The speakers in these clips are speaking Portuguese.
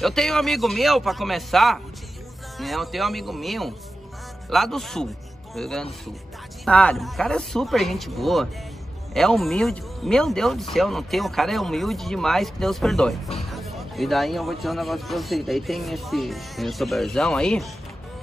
Eu tenho um amigo meu, pra começar, né? Eu tenho um amigo meu lá do sul, Rio Grande do Sul. O cara é super gente boa. É humilde. Meu Deus do céu, não tem. O cara é humilde demais, que Deus perdoe. E daí eu vou dizer um negócio pra vocês. Daí tem esse, esse soberzão aí.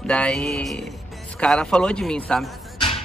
Daí esse cara falou de mim, sabe?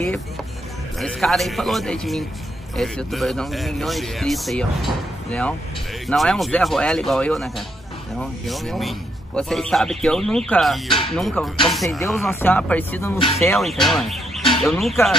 E esse cara aí falou daí de mim. Esse youtuberzão de milhões de inscritos aí, ó. Não, não é um Zé Roel igual eu, né, cara? Não, eu não. Vocês sabem que eu nunca, nunca, como tem Deus Nossa Senhora Aparecida no céu, entendeu? Eu nunca,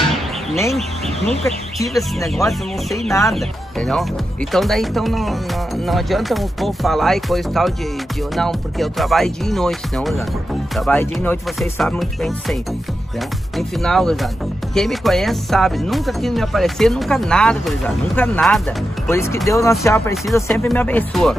nem, nunca tive esse negócio, eu não sei nada, entendeu? Então daí então não, não, não adianta o povo falar e coisa e tal de, de, não, porque eu trabalho dia e noite, não, já. Trabalho dia e noite, vocês sabem muito bem disso aí, entendeu? No final, gurizada, quem me conhece sabe, nunca quis me aparecer, nunca nada, gurizada, nunca nada. Por isso que Deus Nossa Senhora Aparecida sempre me abençoa.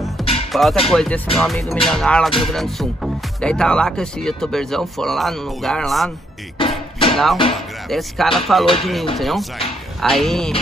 Outra coisa, desse meu amigo milionário lá do Rio Grande do Sul. Daí tá lá com esse youtuberzão, foram lá no lugar lá, final, esse cara falou de mim, entendeu? Aí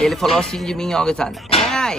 ele falou assim de mim, ó, gurizada. Ai,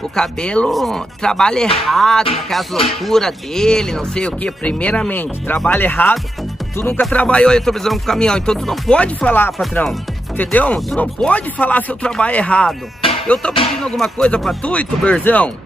o cabelo trabalha errado, naquelas loucuras dele, não sei o que. Primeiramente, trabalha errado. Tu nunca trabalhou televisão com caminhão, então tu não pode falar, patrão. Entendeu? Tu não pode falar seu trabalho errado. Eu tô pedindo alguma coisa pra tu, youtuberzão?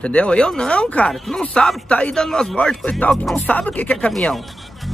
Entendeu? Eu não, cara. Tu não sabe, tu tá aí dando umas voltas e tal. Tu não sabe o que é caminhão.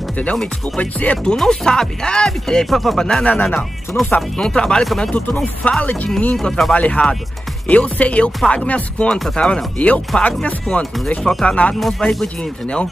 Entendeu? Me desculpa dizer, tu não sabe. Ah, me criei, papapá. Não, não, não, não. Tu não sabe, tu não trabalha com tu, tu não fala de mim que eu trabalho errado. Eu sei, eu pago minhas contas, tá? Não, eu pago minhas contas, não deixo faltar nada, mãos barrigudinhos, entendeu?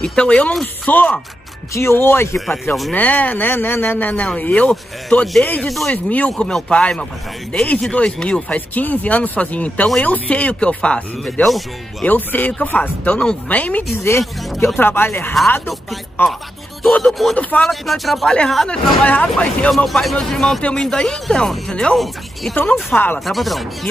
Então eu não sou de hoje, patrão. Não, não, não, não, não. Eu tô desde 2000 com meu pai, meu patrão. Desde 2000, faz 15 anos sozinho. Então eu sei o que eu faço, entendeu? Eu sei o que eu faço. Então não vem me dizer que eu trabalho errado. Ó, todo mundo fala que nós trabalhamos errado, nós trabalhamos errado, mas eu, meu pai meus irmãos temos indo aí, então, entendeu? Então não fala, tá, patrão? Que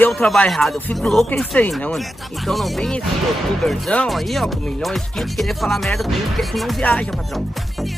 eu trabalho errado. Eu fico louco é isso aí, não, né? Então não vem esse youtuberzão aí, ó, com milhões de inscritos, querer falar merda comigo, porque tu não viaja, patrão.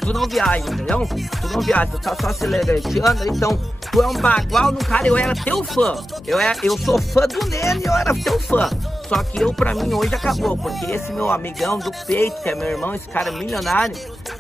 Tu não viaja, entendeu? Tu não viaja, tu tá só se leganteando, então tu é um bagual no cara, eu era teu fã. Eu, era, eu sou fã do Nene eu era teu fã. Só que eu, pra mim, hoje acabou, porque esse meu amigão do peito, que é meu irmão, esse cara milionário,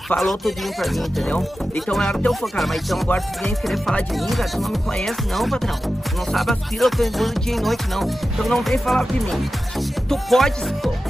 falou tudinho pra mim, entendeu? Então era teu fã, cara, mas então agora tu vem querer falar de mim, cara, tu não me conhece não, patrão. Tu não sabe as pilas que eu dia e noite, não. Então não vem falar de mim. Tu pode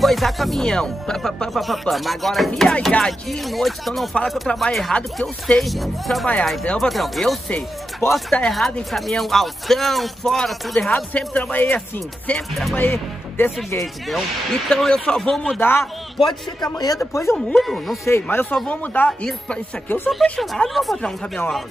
coisar caminhão, pá, pá, pá, pá, pá, mas agora viajar dia e noite, então não fala que eu trabalho errado, porque eu sei trabalhar, entendeu, patrão? Eu sei. Posso estar errado em caminhão altão, fora, tudo errado, sempre trabalhei assim, sempre trabalhei desse jeito, entendeu? Então eu só vou mudar. Pode ser que amanhã depois eu mudo, não sei, mas eu só vou mudar. Isso, isso aqui eu sou apaixonado, meu patrão, um caminhão alto.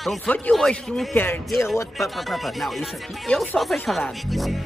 Então foi de hoje que um quer ter outro. Pá, pá, pá, pá. Não, isso aqui eu sou apaixonado.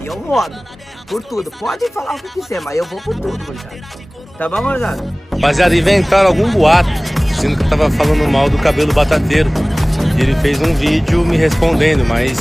Eu rodo por tudo. Pode falar o que quiser, mas eu vou por tudo, gurizada. Tá bom, gurizada? Rapaziada, inventaram algum boato, dizendo que eu tava falando mal do cabelo batateiro. E ele fez um vídeo me respondendo, mas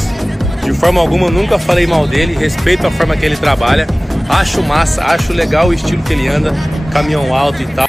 de forma alguma, nunca falei mal dele, respeito a forma que ele trabalha, acho massa, acho legal o estilo que ele anda, caminhão alto e tal.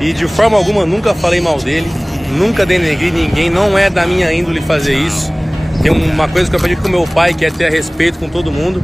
E de forma alguma, nunca falei mal dele, nunca denegri ninguém, não é da minha índole fazer isso. Tem uma coisa que eu aprendi com meu pai, que é ter respeito com todo mundo.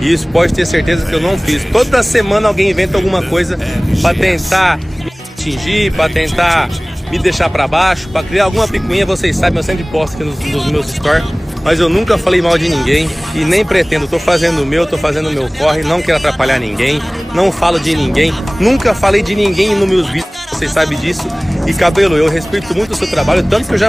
E isso pode ter certeza que eu não fiz. Toda semana alguém inventa alguma coisa para tentar me atingir, para tentar me deixar para baixo, para criar alguma picuinha. Vocês sabem, eu sempre posto aqui nos, nos meus stories mas eu nunca falei mal de ninguém e nem pretendo. Tô fazendo o meu, tô fazendo o meu corre, não quero atrapalhar ninguém, não falo de ninguém, nunca falei de ninguém nos meus vídeos, vocês sabem disso. E cabelo, eu respeito muito o seu trabalho, tanto que eu já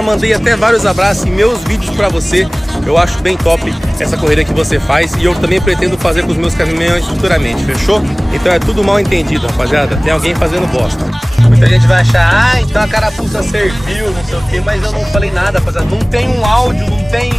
mandei até vários abraços em meus vídeos para você. Eu acho bem top essa corrida que você faz e eu também pretendo fazer com os meus caminhões futuramente, fechou? Então é tudo mal entendido, rapaziada. Tem alguém fazendo bosta. Muita gente vai achar, ah, então a carapuça serviu, não sei o que, mas eu não falei nada, rapaziada. Não tem um áudio, não tem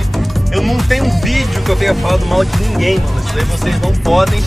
eu não tenho um vídeo que eu tenha falado mal de ninguém, mano. Isso aí vocês não podem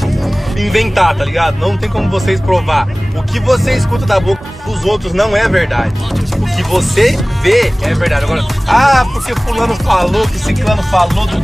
inventar, tá ligado? Não tem como vocês provar. O que você escuta da boca dos outros não é verdade. O que você vê é verdade. Agora, ah, porque fulano falou, que ciclano falou do...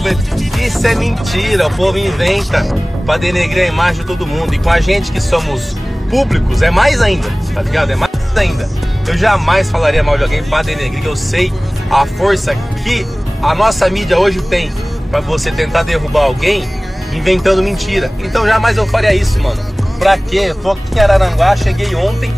Isso é mentira, o povo inventa pra denegrir a imagem de todo mundo. E com a gente que somos públicos, é mais ainda, tá ligado? É mais ainda. Eu jamais falaria mal de alguém pra denegrir, eu sei a força que a nossa mídia hoje tem para você tentar derrubar alguém inventando mentira. Então jamais eu faria isso, mano. Pra quê? Tô aqui em Araranguá, cheguei ontem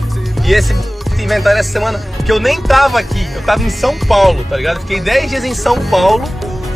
e esse inventário essa semana que eu nem tava aqui, eu tava em São Paulo, tá ligado? Fiquei 10 dias em São Paulo,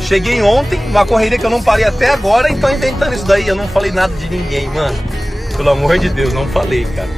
cheguei ontem, uma correria que eu não parei até agora e tô inventando isso daí. Eu não falei nada de ninguém, mano. Pelo amor de Deus, não falei, cara.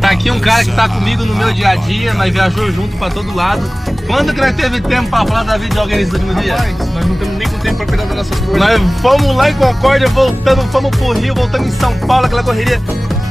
Tá aqui um cara que tá comigo no meu dia a dia, nós viajou junto pra todo lado. Quando que nós teve tempo pra falar da vida de alguém nesse último dia? Rapaz, nós não temos nem com tempo pra cuidar das nossas coisas. Nós fomos lá em Concórdia, voltamos, fomos pro Rio, voltamos em São Paulo, aquela correria.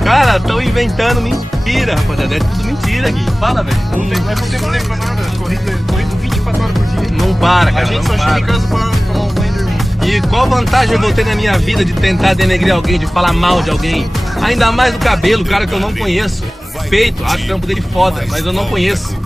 Cara, estão inventando mentira, rapaziada. É tudo mentira aqui. Fala, velho. Não Nós não temos tempo pra nada. Corrida, corrida 24 horas por dia. Não para, cara. A gente só chega para. em casa pra tomar um banho e dormir. E qual vantagem eu vou ter na minha vida de tentar denegrir alguém, de falar mal de alguém? Ainda mais do cabelo, cara que eu não conheço. Feito, acho o trampo dele foda, mas eu não conheço.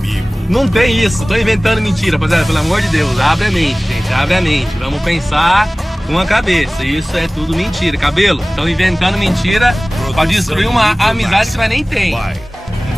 Não tem isso, tô inventando mentira, rapaziada. Pelo amor de Deus, abre a mente, gente, abre a mente. Vamos pensar com a cabeça. Isso é tudo mentira. Cabelo, estão inventando mentira pra destruir uma amizade que nós nem tem.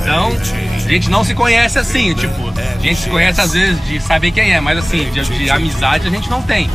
Então, a gente não se conhece assim, tipo, a gente se conhece às vezes de saber quem é, mas assim, de, de amizade a gente não tem.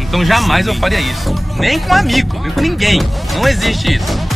Então jamais eu faria isso. Nem com amigo, nem com ninguém. Não existe isso.